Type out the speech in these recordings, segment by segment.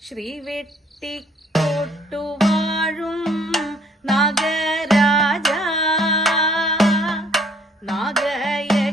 ശ്രീവെട്ടിക്കോട്ടുവാഴും നാഗരാജ. നാഗയക്ഷിയമ്മേ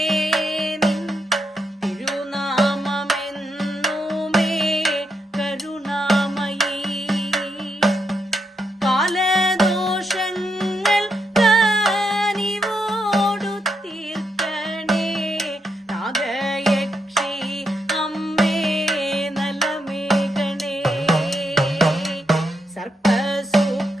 ಸುಖ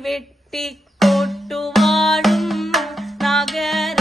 வெட்டி கோட்டு வாழும் நகர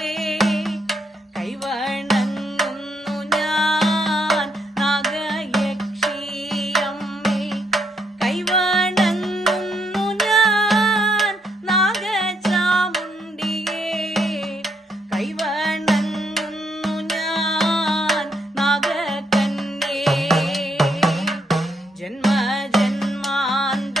தன்மாந்த